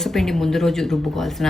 దోశపిండి ముందు రోజు రుబ్బుకోవాల్సిన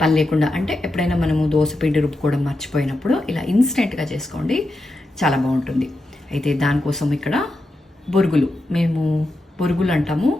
పని లేకుండా అంటే ఎప్పుడైనా మనము దోశపిండి రుబ్బుకోవడం మర్చిపోయినప్పుడు ఇలా ఇన్స్టెంట్గా చేసుకోండి. చాలా బాగుంటుంది. అయితే దానికోసం ఇక్కడ బొరుగులు మేము బొరుగులు అంటాము.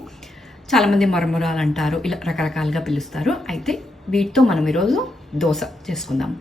చాలామంది మరమరాలు అంటారు ఇలా రకరకాలుగా పిలుస్తారు. అయితే వీటితో మనం ఈరోజు దోశ చేసుకుందాం.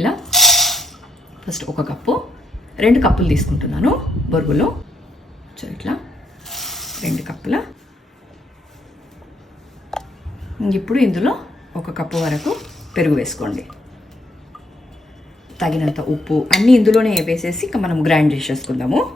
ఇలా ఫస్ట్ ఒక కప్పు రెండు కప్పులు తీసుకుంటున్నాను బొరుగులు. సో ఇట్లా రెండు కప్పుల ఇప్పుడు ఇందులో ఒక కప్పు వరకు పెరుగు వేసుకోండి. తగినంత ఉప్పు అన్నీ ఇందులోనే వేసేసి ఇంకా మనం గ్రైండ్ చేసేసుకుందాము.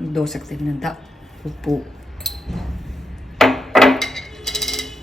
దోశకు తగినంత ఉప్పు.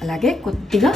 అలాగే కొద్దిగా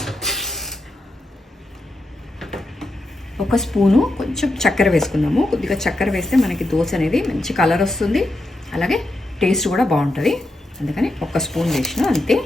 ఒక స్పూను కొంచెం చక్కెర వేసుకుందాము. కొద్దిగా చక్కెర వేస్తే మనకి దోశ అనేది మంచి కలర్ వస్తుంది. అలాగే టేస్ట్ కూడా బాగుంటుంది. అందుకని ఒక స్పూన్ వేసిన అంతే.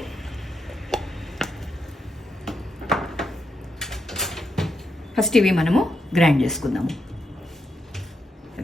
ఫస్ట్ ఇవి మనము గ్రైండ్ చేసుకుందాము.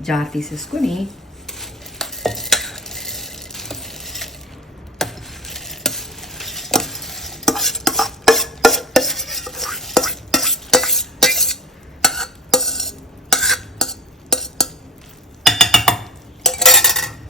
జార్ తీసేసుకొని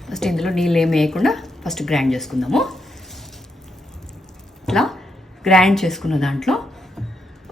ఫస్ట్ ఇందులో నీళ్ళు ఏమి వేయకుండా ఫస్ట్ గ్రైండ్ చేసుకుందాము. ఇట్లా గ్రైండ్ చేసుకున్న దాంట్లో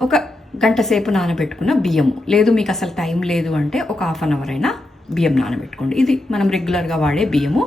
ఒక గంట సేపు నానబెట్టుకున్న బియ్యము. లేదు మీకు అసలు టైం లేదు అంటే ఒక హాఫ్ అన్ అవర్ అయినా బియ్యం నానబెట్టుకోండి. ఇది మనం రెగ్యులర్గా వాడే బియ్యము.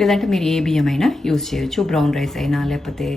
లేదంటే మీరు ఏ బియ్యం అయినా యూజ్ చేయొచ్చు. బ్రౌన్ రైస్ అయినా లేకపోతే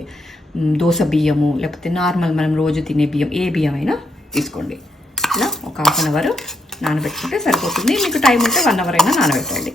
దోశ దోస బియ్యము లేకపోతే నార్మల్ మనం రోజు తినే బియ్యం ఏ బియ్యం అయినా తీసుకోండి. ఇలా ఒక హాఫ్ అన్ అవర్ నానబెట్టుకుంటే సరిపోతుంది. మీకు టైం ఉంటే వన్ అవర్ అయినా నానబెట్టండి.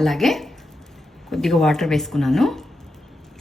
అలాగే కొద్దిగా వాటర్ వేసుకున్నాను.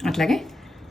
అట్లాగే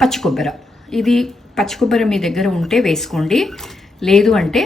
పచ్చి కొబ్బరి. ఇది పచ్చి కొబ్బరి మీ దగ్గర ఉంటే వేసుకోండి. లేదు అంటే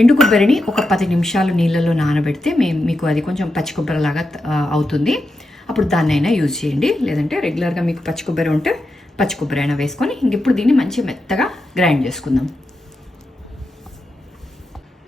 ఎండు కొబ్బరిని ఒక పది నిమిషాలు నీళ్ళలో నానబెడితే మేము మీకు అది కొంచెం పచ్చి కొబ్బరి లాగా అవుతుంది. అప్పుడు దాన్ని అయినా యూజ్ చేయండి. లేదంటే రెగ్యులర్గా మీకు పచ్చి కొబ్బరి ఉంటే పచ్చి కొబ్బరి అయినా వేసుకొని ఇంక ఇప్పుడు దీన్ని మంచి మెత్తగా గ్రైండ్ చేసుకుందాం.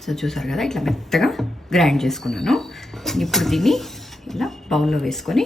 సో చూసారు కదా ఇట్లా మెత్తగా గ్రైండ్ చేసుకున్నాను. ఇప్పుడు దీన్ని ఇలా బౌల్లో వేసుకొని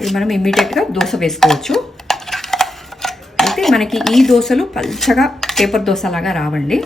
ఇది మనం ఇమ్మీడియట్గా దోశ వేసుకోవచ్చు. అయితే మనకి ఈ దోశలు పల్చగా పేపర్ దోశ లాగా రావండి.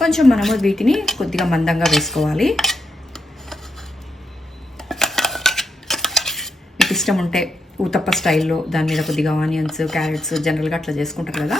కొంచెం మనము వీటిని కొద్దిగా మందంగా వేసుకోవాలి. మీకు ఇష్టం ఉంటే ఊతప్ప స్టైల్లో దాని మీద కొద్దిగా ఆనియన్స్ క్యారెట్స్ జనరల్గా అట్లా చేసుకుంటారు కదా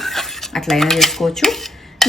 అట్లా అయినా చేసుకోవచ్చు.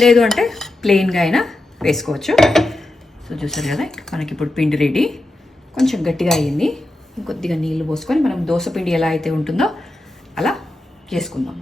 లేదు అంటే ప్లెయిన్గా అయినా వేసుకోవచ్చు. సో చూసారు కదా మనకి ఇప్పుడు పిండి రెడీ. కొంచెం గట్టిగా అయ్యింది. ఇంకొద్దిగా నీళ్ళు పోసుకొని మనం దోశ పిండి ఎలా అయితే ఉంటుందో అలా చేసుకుందాం.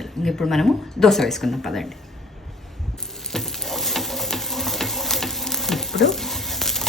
చలో ఇంక ఇప్పుడు మనము దోశ వేసుకుందాం పదండి. ఇప్పుడు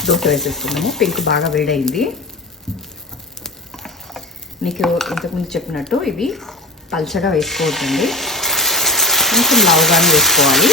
దోశ వేసేసుకున్నాము పింక్ బాగా వేడైంది. మీకు ఇంతకుముందు చెప్పినట్టు ఇవి పల్చగా వేసుకోవద్దండి. కొంచెం లావుగానే వేసుకోవాలి.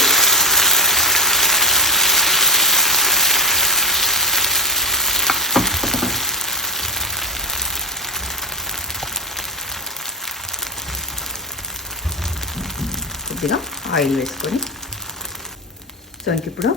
కొద్దిగా ఆయిల్ వేసుకొని సో ఇంక ఇప్పుడు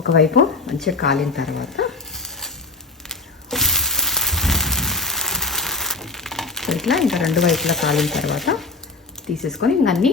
ఒకవైపు మంచిగా కాలిన తర్వాత సో ఇట్లా ఇంకా రెండు వైపులా కాలిన తర్వాత తీసేసుకొని ఇంక అన్నీ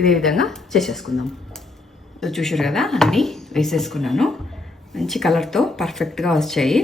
ఇదే విధంగా చేసేసుకుందాం. సో చూసారు కదా అన్నీ వేసేసుకున్నాను. మంచి కలర్తో పర్ఫెక్ట్గా వచ్చాయి.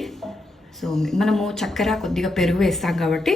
సో మనము చక్కెర కొద్దిగా పెరుగు వేస్తాం కాబట్టి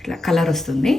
ఇట్లా కలర్ వస్తుంది.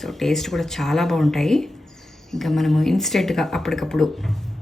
సో టేస్ట్ కూడా చాలా బాగుంటాయి. ఇంకా మనము ఇన్స్టెంట్గా అప్పటికప్పుడు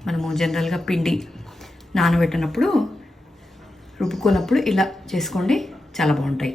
మనము జనరల్గా పిండి నానబెట్టినప్పుడు రుబ్బుకున్నప్పుడు ఇలా చేసుకోండి చాలా బాగుంటాయి.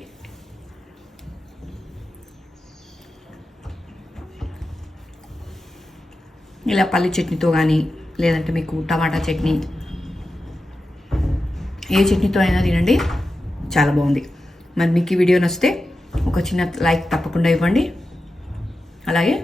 ఇలా పల్లి చట్నీతో కానీ లేదంటే మీకు టమాటా చట్నీ ఏ చట్నీతో అయినా తినండి చాలా బాగుంది. మరి మీకు ఈ వీడియో నచ్చితే ఒక ఒక చిన్న లైక్ తప్పకుండా ఇవ్వండి. అలాగే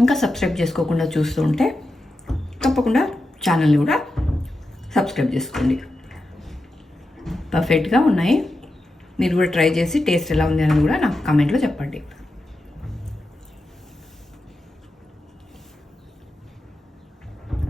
ఇంకా సబ్స్క్రైబ్ చేసుకోకుండా చూస్తూ ఉంటే తప్పకుండా ఛానల్ని కూడా సబ్స్క్రైబ్ చేసుకోండి. పర్ఫెక్ట్గా ఉన్నాయి. మీరు కూడా ట్రై చేసి టేస్ట్ ఎలా ఉంది అని కూడా నాకు కామెంట్లో చెప్పండి.